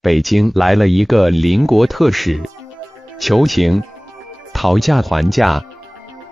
北京来了一个邻国特使，求情，讨价还价，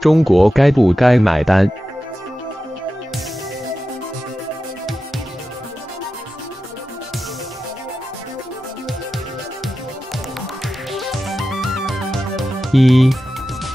中国该不该买单？一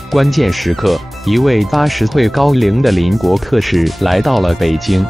关键时刻，一位八十岁高龄的邻国特使来到了北京，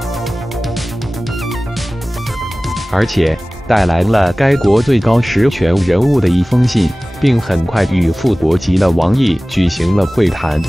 而且带来了该国最高实权人物的一封信，并很快与副国级的王毅举行了会谈。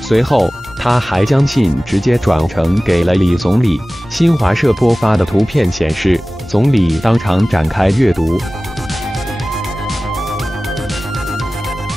随后，他还将信直接转呈给了李总理。新华社播发的图片显示，总理当场展开阅读。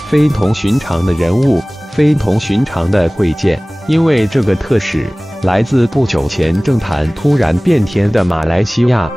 非同寻常的人物，非同寻常的会见。因为这个特使来自不久前政坛突然变天的马来西亚。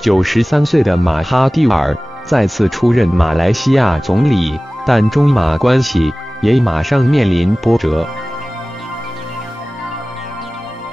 九十三岁的马哈蒂尔再次出任马来西亚总理，但中马关系也马上面临波折。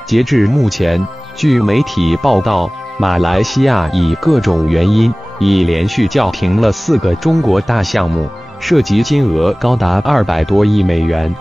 截至目前，据媒体报道，马来西亚以各种原因。已连续叫停了四个中国大项目，涉及金额高达二百多亿美元，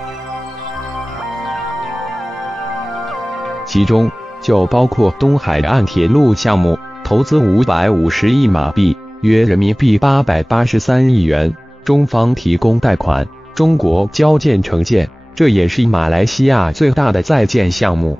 其中就包括东海岸铁路项目，投资五百五十亿马币，约人民币八百八十三亿元，中方提供贷款，中国交建承建，这也是马来西亚最大的在建项目。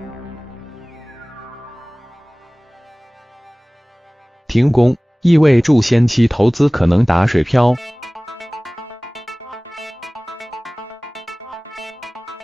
停工。意味着先期投资可能打水漂，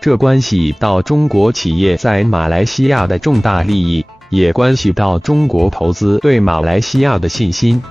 这关系到中国企业在马来西亚的重大利益，也关系到中国投资对马来西亚的信心。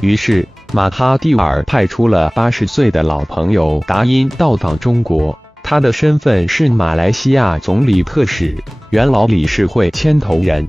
于是，马哈蒂尔派出了八十岁的老朋友达因到访中国，他的身份是马来西亚总理特使、元老理事会牵头人。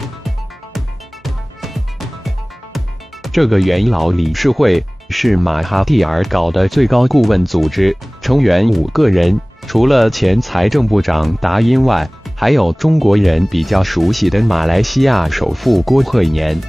这个元老理事会是马哈蒂尔搞的最高顾问组织，成员五个人，除了前财政部长达因外，还有中国人比较熟悉的马来西亚首富郭鹤年。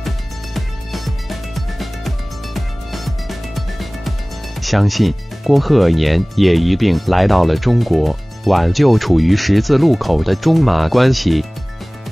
相信郭鹤年也一并来到了中国，挽救处于十字路口的中马关系。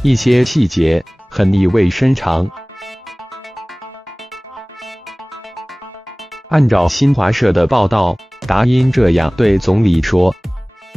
一些细节很意味深长。按照新华社的报道，达因这样对总理说：“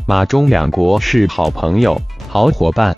马中两国是好朋友、好伙伴。”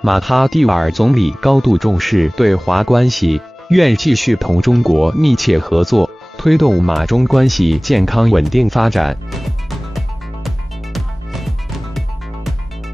马哈蒂尔总理高度重视对华关系，愿继续同中国密切合作，推动马中关系健康稳定发展。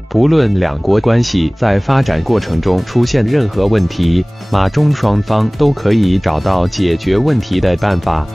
不论两国关系在发展过程中出现任何问题，马中双方都可以找到解决问题的办法。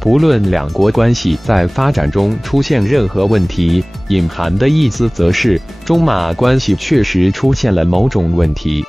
不论两国关系在发展中出现任何问题，隐含的意思则是中马关系确实出现了某种问题。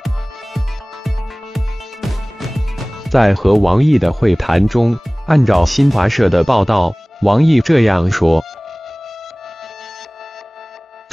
在和王毅的会谈中，按照新华社的报道，王毅这样说。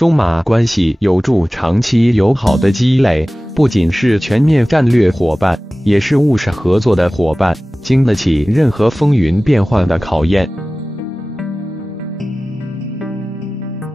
中马关系有助长期友好的积累，不仅是全面战略伙伴，也是务实合作的伙伴，经得起任何风云变幻的考验。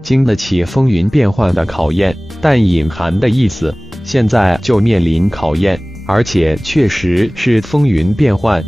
经得起风云变幻的考验，但隐含的意思，现在就面临考验，而且确实是风云变幻。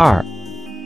二，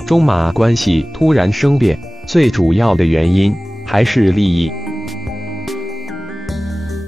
中马关系突然生变，最主要的原因还是利益。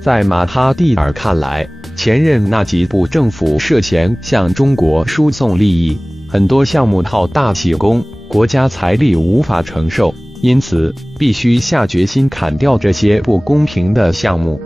在马哈蒂尔看来，前任纳吉部政府涉嫌向中国输送利益，很多项目好大喜功，国家财力无法承受，因此必须下决心砍掉这些不公平的项目。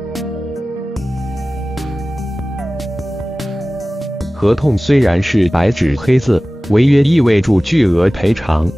合同虽然是白纸黑字。违约意味着巨额赔偿。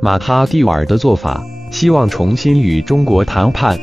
马哈蒂尔的做法，希望重新与中国谈判。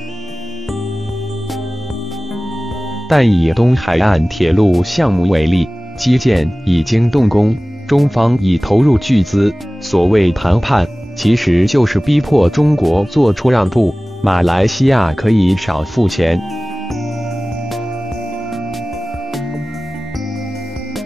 但以东海岸铁路项目为例，基建已经动工，中方已投入巨资。所谓谈判，其实就是逼迫中国做出让步，马来西亚可以少付钱。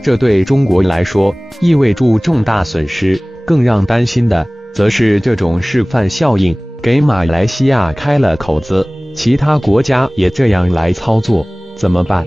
这对中国来说意味着重大损失，更让担心的，则是这种示范效应给马来西亚开了口子，其他国家也这样来操作，怎么办？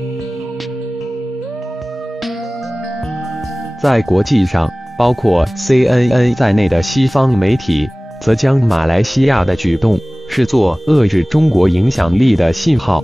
在国际上，包括 CNN 在内的西方媒体，则将马来西亚的举动视作遏制中国影响力的信号。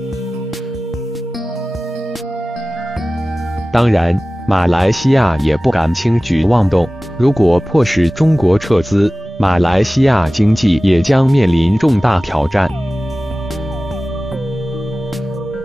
当然。马来西亚也不敢轻举妄动，如果迫使中国撤资，马来西亚经济也将面临重大挑战。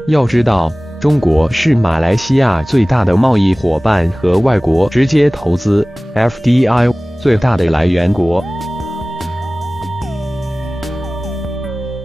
要知道，中国是马来西亚最大的贸易伙伴和外国直接投资 （FDI） 最大的来源国，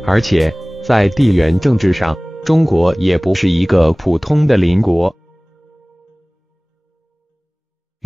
而且在地缘政治上，中国也不是一个普通的邻国。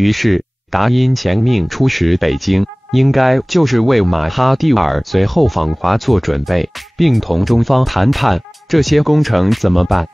于是，达因前命出使北京，应该就是为马哈蒂尔随后访华做准备，并同中方谈判这些工程怎么办。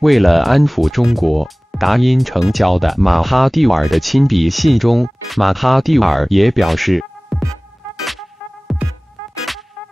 为了安抚中国，达因成交的马哈蒂尔的亲笔信中，马哈蒂尔也表示，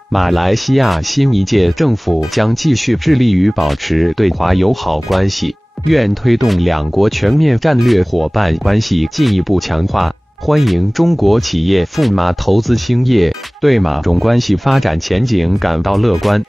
马来西亚新一届政府将继续致力于保持对华友好关系。愿推动两国全面战略伙伴关系进一步强化，欢迎中国企业赴马投资兴业，对马中关系发展前景感到乐观。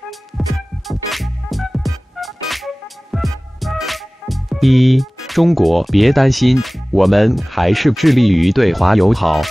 一，中国别担心，我们还是致力于对华友好。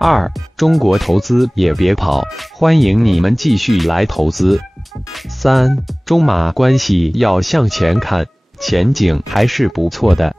二，中国投资也别跑，欢迎你们继续来投资。三中马关系要向前看，前景还是不错的。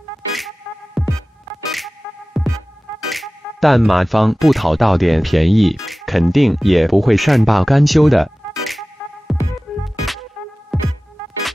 但马方不讨到点便宜，肯定也不会善罢甘休的。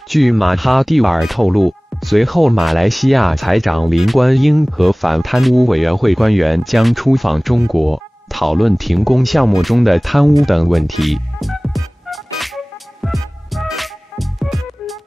据马哈蒂尔透露，随后马来西亚财长林冠英和反贪污委员会官员将出访中国，讨论停工项目中的贪污等问题。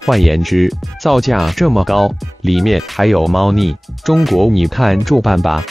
换言之，造价这么高，里面还有猫腻。中国，你看住办吧。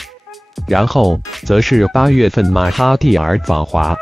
然后则是八月份马哈蒂尔访华，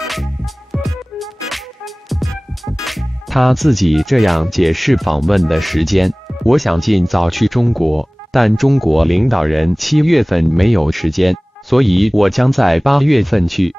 他自己这样解释访问的时间：我想尽早去中国，但中国领导人七月份没有时间，所以我将在八月份去。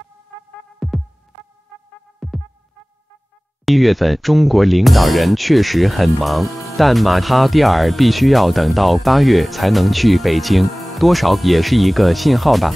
一月份，中国领导人确实很忙，但马哈蒂尔必须要等到八月才能去北京，多少也是一个信号吧。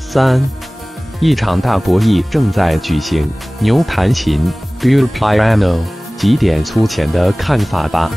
三，一场大博弈正在举行，牛弹琴，Bill Piano，几点粗浅的看法吧。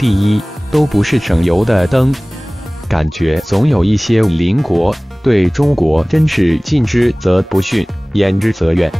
第一，都不是省油的灯，感觉总有一些邻国对中国真是近之则不逊，远之则远，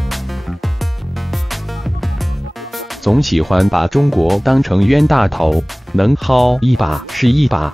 总喜欢把中国当成冤大头，能薅一把是一把。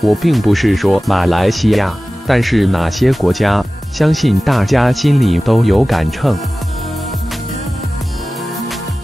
我并不是说马来西亚，但是哪些国家，相信大家心里都有杆秤。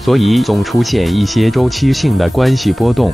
所以总出现一些周期性的关系波动。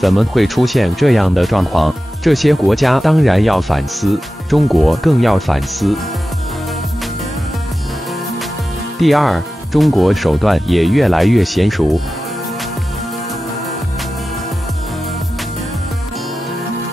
怎么会出现这样的状况？这些国家当然要反思，中国更要反思。第二，中国手段也越来越娴熟。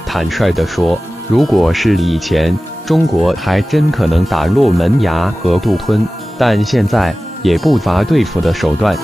坦率地说，如果是以前。中国还真可能打落门牙和杜吞，但现在也不乏对付的手段。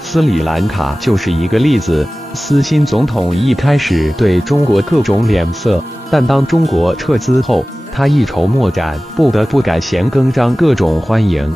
斯里兰卡就是一个例子，斯新总统一开始对中国各种脸色，但当中国撤资后，他一筹莫展，不得不改弦更张，各种欢迎。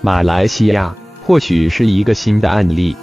马来西亚或许是一个新的案例，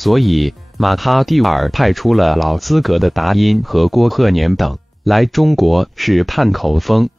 所以马哈蒂尔派出了老资格的达因和郭鹤年等来中国试探口风。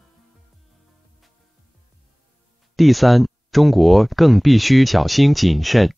第三，中国更必须小心谨慎。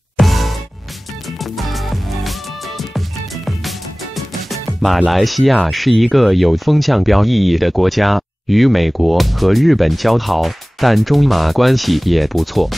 马来西亚是一个有风向标意义的国家，与美国和日本交好，但中马关系也不错。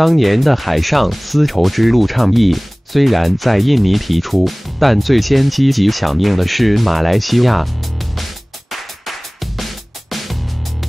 当年的海上丝绸之路倡议虽然在印尼提出，但最先积极响应的是马来西亚。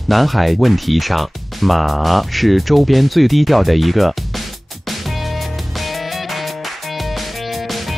南海问题上，马是周边最低调的一个。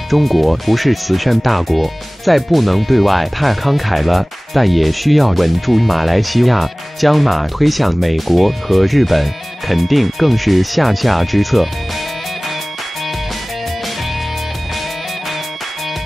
中国不是慈善大国，再不能对外太慷慨了，但也需要稳住马来西亚，将马推向美国和日本，肯定更是下下之策。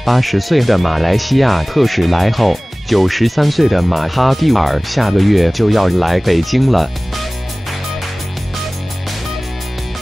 八十岁的马来西亚特使来后。九十三岁的马哈蒂尔下个月就要来北京了，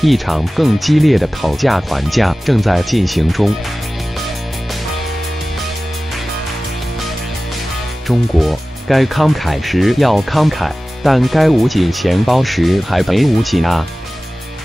一场更激烈的讨价还价正在进行中。中国该慷慨时要慷慨，但该捂紧钱包时还没捂紧啊！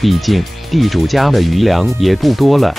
毕竟地主家的余粮也不多了。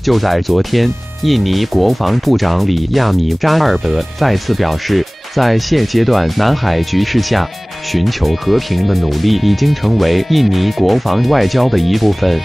就在昨天。印尼国防部长里亚米扎尔德再次表示，在现阶段南海局势下，寻求和平的努力已经成为印尼国防外交的一部分。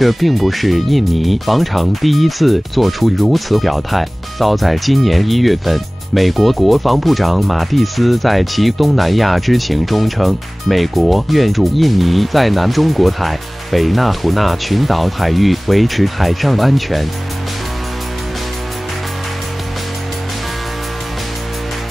这并不是印尼防长第一次做出如此表态，早在今年一月份。美国国防部长马蒂斯在其东南亚之行中称，美国愿助印尼在南中国海、北纳土纳群岛海域维持海上安全。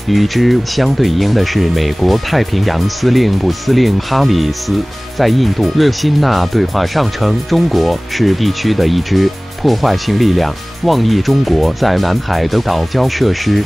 与之相对应的是，美国太平洋司令部司令哈里斯在印度瑞辛纳对话上称，中国是地区的一支破坏性力量，妄议中国在南海的岛礁设施。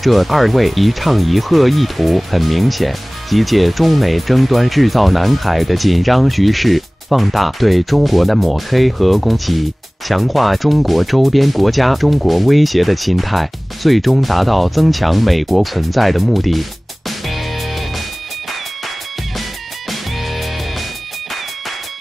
这二位一唱一和意图很明显，即借中美争端制造南海的紧张局势，放大对中国的抹黑和攻击，强化中国周边国家中国威胁的心态，最终达到增强美国存在的目的。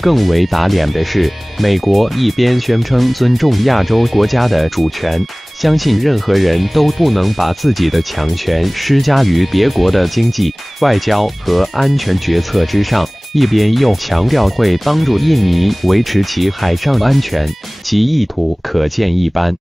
更为打脸的是，美国一边宣称尊重亚洲国家的主权。相信任何人都不能把自己的强权施加于别国的经济、外交和安全决策之上。一边又强调会帮助印尼维持其海上安全，其意图可见一斑。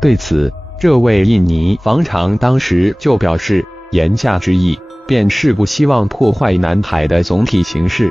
对此，这位印尼防长当时就表示，言下之意便是不希望破坏南海的总体形势。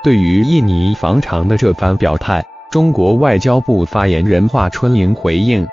对于印尼防长的这番表态，中国外交部发言人华春莹回应：“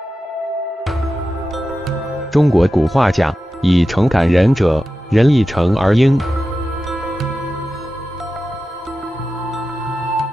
中国古话讲，以诚感人者，人以诚而应。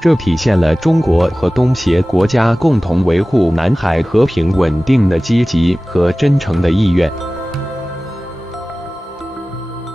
这体现了中国和东协国家共同维护南海和平稳定的积极和真诚的意愿。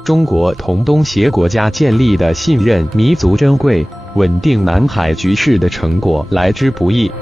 中国同东协国家建立的信任弥足珍贵。”稳定南海局势的成果来之不易，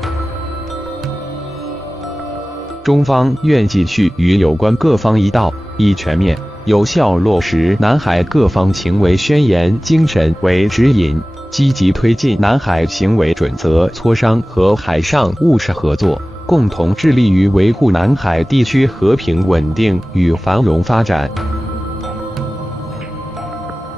中方愿继续与有关各方一道，以全面、有效落实南海各方行为宣言精神为指引，积极推进南海行为准则磋商和海上务实合作，共同致力于维护南海地区和平稳定与繁荣发展。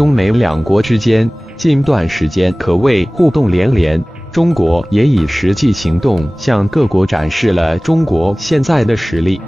中美两国之间近段时间可谓互动连连，中国也以实际行动向各国展示了中国现在的实力。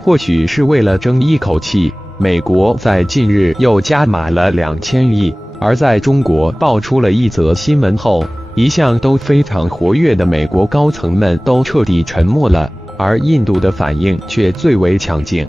或许是为了争一口气，美国在近日又加码了两千亿。而在中国爆出了一则新闻后，一向都非常活跃的美国高层们都彻底沉默了，而印度的反应却最为强劲。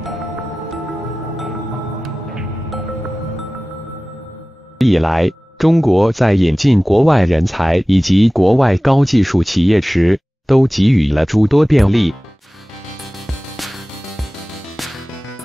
以来，中国在引进国外人才以及国外高技术企业时，都给予了诸多便利。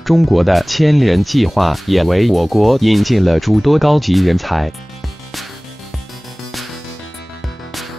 中国的千人计划也为我国引进了诸多高级人才。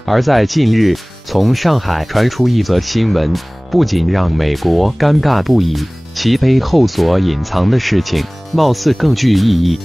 而在近日，从上海传出一则新闻，不仅让美国尴尬不已，其背后所隐藏的事情，貌似更具意义。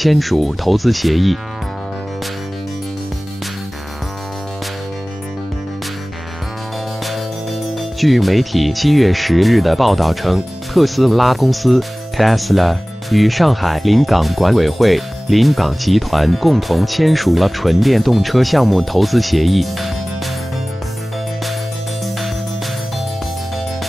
签署投资协议。据媒体七月十日的报道称，特斯拉公司 Tesla 与上海临港管委会、临港集团共同签署了纯电动车项目投资协议，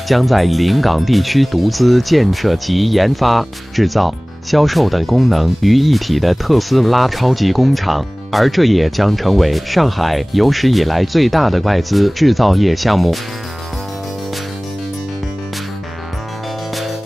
将在临港地区独资建设及研发、制造、销售等功能于一体的特斯拉超级工厂，而这也将成为上海有史以来最大的外资制造业项目。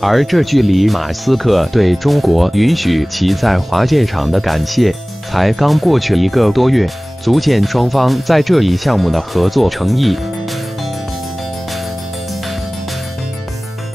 而这距离马斯克对中国允许其在华建厂的感谢，才刚过去一个多月，足见双方在这一项目的合作诚意。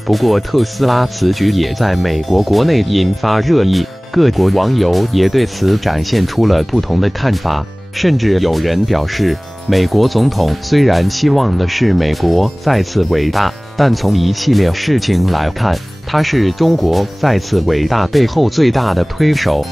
不过，特斯拉此举也在美国国内引发热议，各国网友也对此展现出了不同的看法，甚至有人表示，美国总统虽然希望的是美国再次伟大，但从一系列事情来看。他是中国再次伟大背后最大的推手。